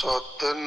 ਸਤਨਾਮ।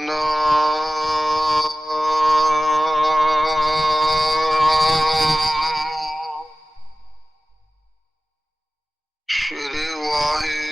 ਸ਼੍ਰੀ ਵਾਹਿਗੁਰੂ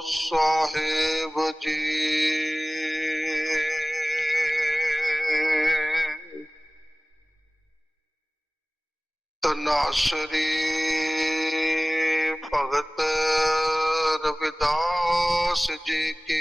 ਸਾਹਿਬ ਜੀ। ਤਨਾਸਰੀ ਭਗਤ ਰਵਿਦਾਸ ਜੀ ਕੀ।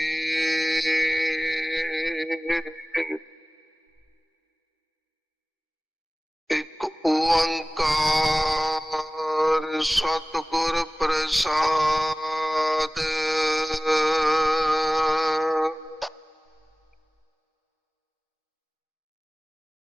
ਇੱਕ ਓੰਕਾਰ ਸਤਿਗੁਰ ਪ੍ਰਸਾਦ।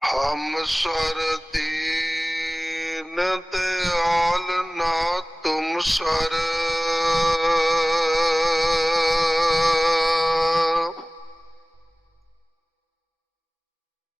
ਹਮ ਸਰ ਦੀਨ ਦਿਆਲ ਨਾ ਤੁਮ ਸਰ।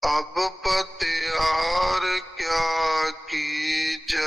ਅਬ ਪਤਿਆਰ ਕਿਆ ਕੀਜੈ?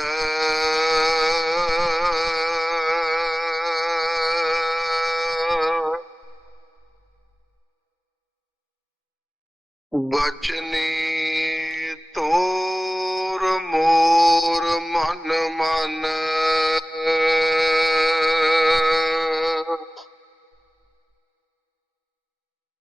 ਬਚਨੀ ਤੋਰ ਮੋਰ ਮਨ ਮਨ।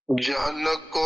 ਜਨ ਕੋ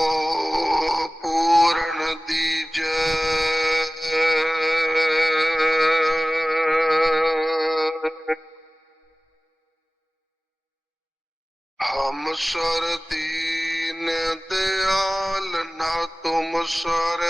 ਪੂਰਨ ਦੀਜੈ। ਹਮ ਸਰ ਦੀਨ ਦਿਆਲ ਨਾ ਤੁਮ ਸਰ।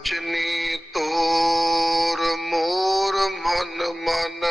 ਬਚਨੀ ਤੋਰ ਮੋਰ ਮਨ ਮਨ।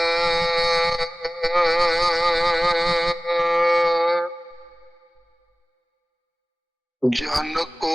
ਜਨ ਕੋ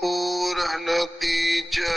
ਪੂਰਨ ਦੀਜੈ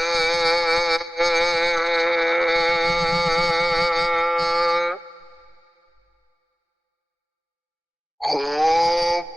ਹੋ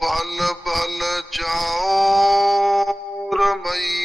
ਬਲ ਬਲ ਜਾਓ ਰਮਈਆ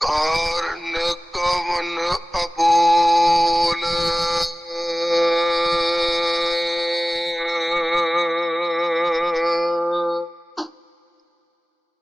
ਕਾਰਨ ਕਵਨ ਅਬੋਲ।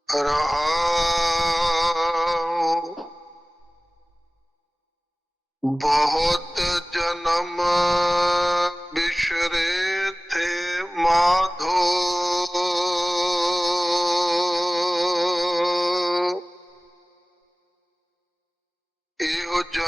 ਰਾਮ ਬਹੁਤ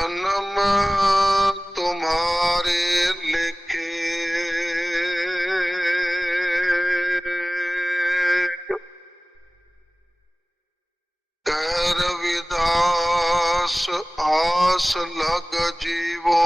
ਇਹੋ ਜਨਮ ਤੁਮਾਰੇ ਲਿਖੇ। ਕਹਿ ਰਵਿਦਾਸ ਆਸ ਲਗ ਜੀਵੋ।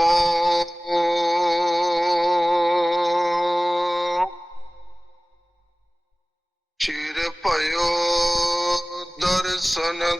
ਚਿਰ ਭਇਓ ਦਰਸ਼ਨ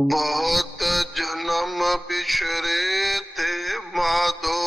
ਬਹੁਤ ਜਨਮ ਬਿਸ਼ਰੇ ਤੇ ਮਾਦੋ।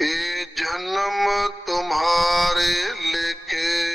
ਇਹ ਜਨਮ ਤੁਮਾਰੇ ਲਿਖੇ।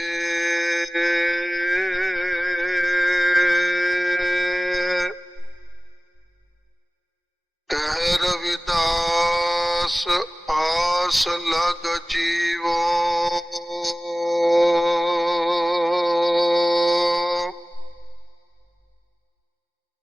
ਕਹਿ ਰਵਿਦਾਸ ਆਸ ਲਗ ਜੀਵੋ।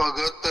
ਭਗਤ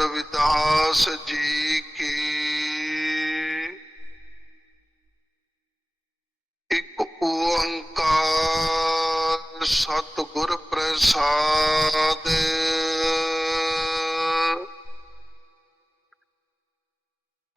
ਰਵਿਦਾਸ ਜੀ ਕੀ? ਇੱਕ ਓੰਕਾਰ ਸਤਿਗੁਰ ਪ੍ਰਸਾਦ।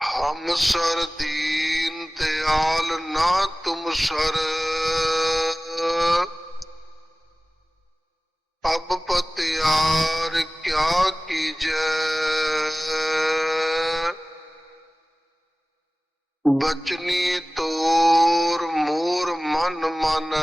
ਹਮ ਸਰ ਦੀਨ ਦਿਆਲ ਨਾ ਤੁਮ ਸਰ। ਕਿਆ ਬਚਨੀ ਤੋਰ ਮੋਰ ਮਨ ਮਨ।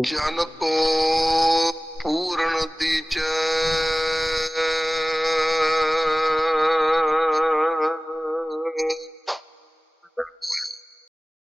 ਜਨ ਕੋ ਪੂਰਨ ਦੀਜੈ।